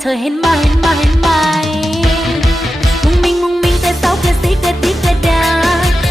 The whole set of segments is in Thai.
เธอเห็นมาเห็นมาเห็นไหมมุงมิงมุงมิงแต่เศ้าแต่สีแต่ตีแต่ดา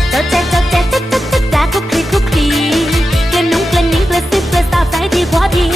เจ้าแจ๊จ้าแจ๊จ้าจ้าจ้าจ้าคุกคลีคุกคลีกระนุ่งกระนิ่งกระซิบกระซาบใจดีพอดี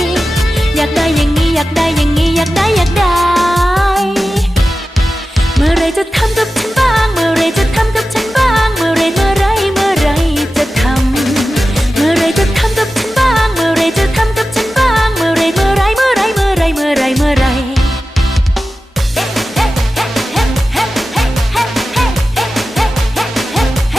อยากได้อย่างนี้อยากได้อย่างนี้อยากได้อยากได้ เมื่อไรจะทำกับฉันบ้างเมื่อไรจะ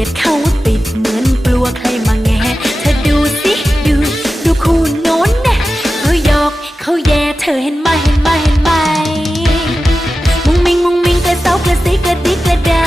ยดเขาติดเหมือนกลัวใครมาแงเธอดูสิดู ดูคู่โน้นเนี่ยเขาหยอกเขาแย่เธอเห็นไหมเห็นไหมเห็นไหมมุงมิงมุงมิงกระเซากระซิกระดิกกระดา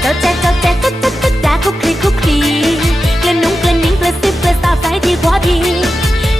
เจ้าแจ๊กเจ้าแจ๊กกระจัดกระจาคุกคลีคุกคลีกระนุ้งกระนิ้งกระซิบกระซาบซ้ายทีขวาที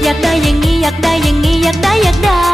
อยากได้อย่างนี้อยากได้อย่างนี้อยากได้อยากได้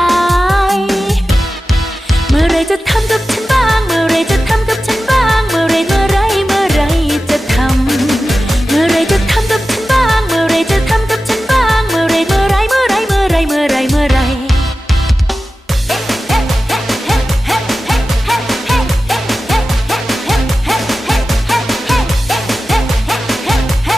มื่อไรเมื่อไร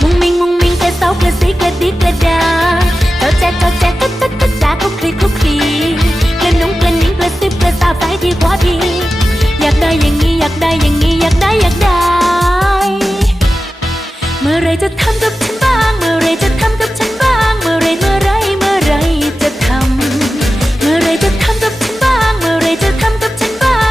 มุงมิง มุงมิงกระเระซิกระดิกกระดาเจ้าแจ๊กเจ้าแจ๊กกระจัดกระจาคุกคลีคุกคลีกระนุ้งกระนิ้งกระซิบกระซาบซ้ายทีขวาทีอยากได้อย่างนี้อยากได้อย่างนี้อยากได้อยากได้